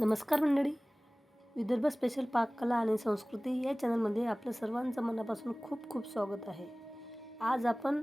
नमस्कार मंडळी. विदर्भ स्पेशल पाककला आणि संस्कृती या चॅनलमध्ये आपलं सर्वांचं मनापासून खूप खूप स्वागत आहे. आज आपण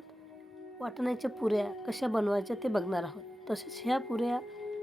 वाटण्याच्या पुऱ्या कशा बनवायच्या ते बघणार आहोत. तसेच ह्या पुऱ्या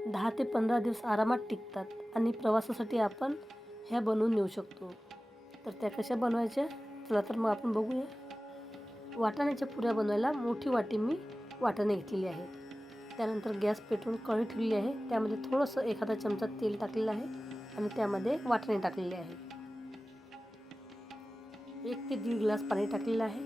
दहा ते पंधरा दिवस आरामात टिकतात आणि प्रवासासाठी आपण ह्या बनवून नेऊ शकतो. तर त्या कशा बनवायच्या? चला तर मग आपण बघूया. वाटाण्याच्या पुऱ्या बनवायला मोठी वाटी मी वाटाणे घेतलेली आहे. त्यानंतर गॅस पेटवून कढी ठेवलेली आहे. त्यामध्ये थोडंसं एखादा चमचा तेल टाकलेलं आहे आणि त्यामध्ये वाटणे टाकलेले आहे. एक ते दीड ग्लास पाणी टाकलेलं आहे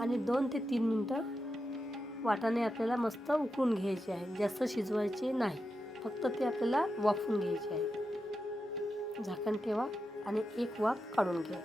आणि दोन ते तीन मिनटं वाटाणे आपल्याला मस्त उकळून घ्यायचे आहे. जास्त शिजवायचे नाही. फक्त ते आपल्याला वाफवून घ्यायचे आहे. झाकण ठेवा आणि एक वाफ काढून घ्या.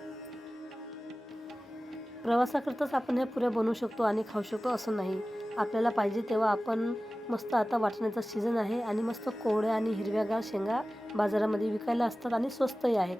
प्रवासाकरताच आपण ह्या पुऱ्या बनवू शकतो आणि खाऊ शकतो असं नाही. आपल्याला पाहिजे तेव्हा आपण मस्त आता वाटण्याचा सीझन आहे आणि मस्त कोवळ्या आणि हिरव्यागार शेंगा बाजारामध्ये विकायला असतात आणि स्वस्तही आहेत.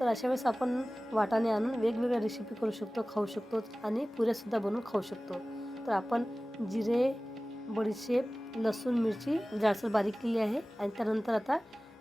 तर अशा वेळेस आपण वाटाणे आणून वेगवेगळ्या रेसिपी करू शकतो खाऊ शकतो आणि पुऱ्यासुद्धा बनवून खाऊ शकतो. तर आपण जिरे बडीशेप लसूण मिरची जाडसर बारीक केली आहे आणि त्यानंतर आता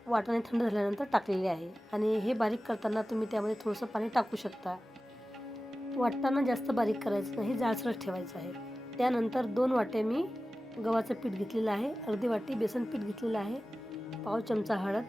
वाटाणे थंड झाल्यानंतर टाकलेले आहे. आणि हे बारीक करताना तुम्ही त्यामध्ये थोडंसं पाणी टाकू शकता. वाटताना जास्त बारीक करायचं नाही जाडसरच ठेवायचं आहे. त्यानंतर दोन वाट्या मी गव्हाचं पीठ घेतलेलं आहे. अर्धी वाटी बेसन पीठ घेतलेलं आहे. पाव चमचा हळद.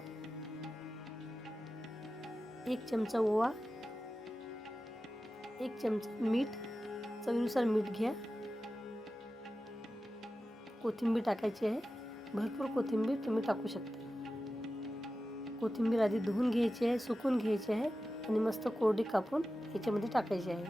एक चमचा ओवा. एक चमचा मीठ. चवीनुसार मीठ घ्या. कोथिंबीर टाकायची आहे. भरपूर कोथिंबीर तुम्ही टाकू शकता. कोथिंबीर आधी धुवून घ्यायची आहे सुकून घ्यायची आहे आणि मस्त कोरडी कापून याच्यामध्ये टाकायची आहे.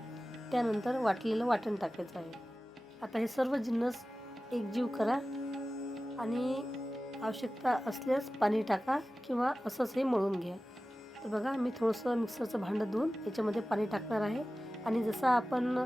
त्यानंतर वाटलेलं वाटण टाकायचं आहे. आता हे सर्व जिन्नस एकजीव करा आणि आवश्यकता असल्यास पाणी टाका किंवा असंच हे मळून घ्या. तर बघा मी थोडंसं मिक्सरचं भांडं धुवून याच्यामध्ये पाणी टाकणार आहे. आणि जसं आपण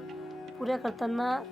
पुऱ्या करताना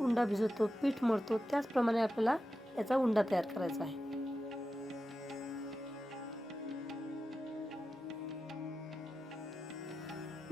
उंडा भिजवतो पीठ मळतो त्याचप्रमाणे आपल्याला याचा उंडा तयार करायचा आहे.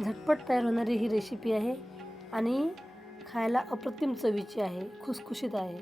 झटपट तयार होणारी ही रेसिपी आहे. आणि खायला अप्रतिम चवीची आहे खुसखुशीत आहे.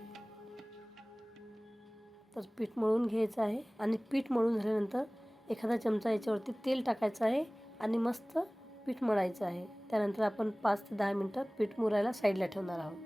तर पीठ मळून घ्यायचं आहे आणि पीठ मळून झाल्यानंतर एखादा चमचा याच्यावरती तेल टाकायचं आहे आणि मस्त पीठ मळायचं आहे. त्यानंतर आपण पाच ते दहा मिनटं पीठ मुरायला साईडला ठेवणार आहोत.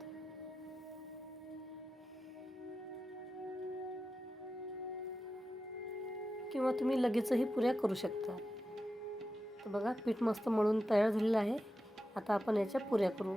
किंवा तुम्ही लगेचही पुऱ्या करू शकता. तर बघा पीठ मस्त मळून तयार झालेलं आहे. आता आपण याच्या पुऱ्या करू.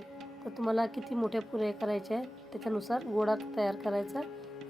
तर तुम्हाला किती मोठ्या पुऱ्या करायच्या आहेत त्याच्यानुसार गोळा तयार करायचा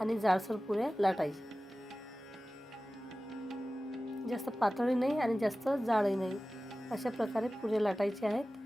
आणि जाडसर पुऱ्या लाटायच्या जास्त पातळी नाही आणि जास्त जाडही नाही. अशा प्रकारे पुऱ्या लाटायचे आहेत.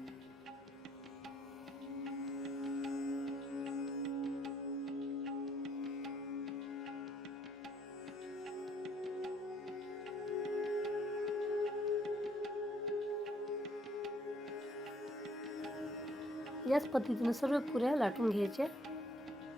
याच पद्धतीनं सर्व पुऱ्या लाटून घ्यायच्या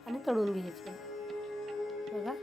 आणि तळून घ्यायच्या. बघा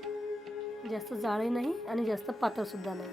जास्त जाळे नाही आणि जास्त पातळसुद्धा नाही.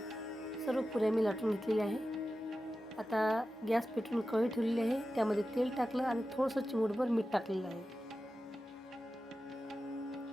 सर्व पुऱ्या मी लाटून घेतलेल्या आहे. आता गॅस पेटून कळी ठेवलेली आहे. त्यामध्ये तेल टाकलं आणि थोडंसं चिमूटभर मीठ टाकलेलं आहे.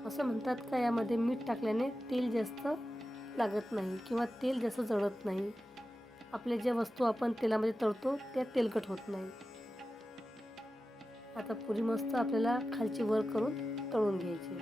असं म्हणतात का यामध्ये मीठ टाकल्याने तेल जास्त लागत नाही किंवा तेल जास्त जळत नाही. आपल्या ज्या वस्तू आपण तेलामध्ये तळतो त्या तेलकट होत नाही. आता पुरी मस्त आपल्याला खालची वर करून तळून घ्यायची.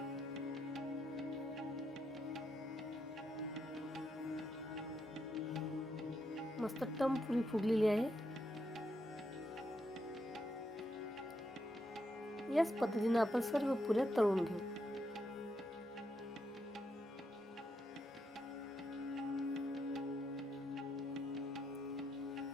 मस्त टम पुरी फुगलेली आहे. याच पद्धतीनं आपण सर्व पुऱ्या तळून घेऊ.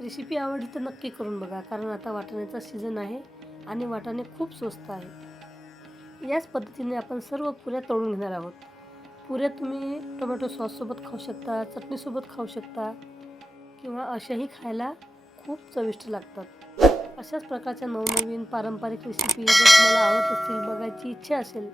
रेसिपी आवडली तर नक्की करून बघा कारण आता वाटण्याचा सीझन आहे. आणि वाटाणे खूप स्वस्त आहे याच पद्धतीने आपण सर्व पुऱ्या तळून घेणार आहोत. पुऱ्या तुम्ही टोमॅटो सॉससोबत खाऊ शकता चटणीसोबत खाऊ शकता किंवा अशाही खायला खूप चविष्ट लागतात. अशाच प्रकारच्या नवनवीन पारंपरिक रेसिपी जर तुम्हाला आवडत असतील बघायची इच्छा असेल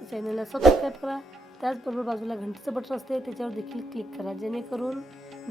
तर चॅनलला सबस्क्राईब करा. त्याचबरोबर बाजूला घंटीचं बटन असते त्याच्यावर देखील क्लिक करा. जेणेकरून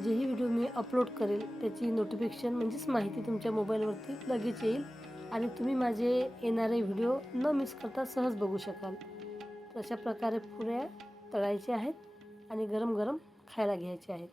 जेही व्हिडिओ मी अपलोड करेल त्याची नोटिफिकेशन म्हणजेच माहिती तुमच्या मोबाईलवरती लगेच येईल. आणि तुम्ही माझे येणारे व्हिडिओ न मिस करता सहज बघू शकाल. तर अशा प्रकारे पुऱ्या तळायच्या आहेत आणि गरम गरम खायला घ्यायचे आहेत.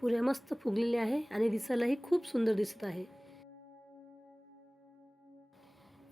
पुऱ्या मस्त फुगलेल्या आहे आणि दिसायलाही खूप सुंदर दिसत आहे.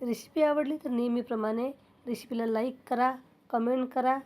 रेसिपी आवडली तर नेहमीप्रमाणे रेसिपीला लाईक करा कमेंट करा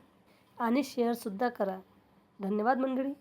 आणि शेअरसुद्धा करा. धन्यवाद मंडळी.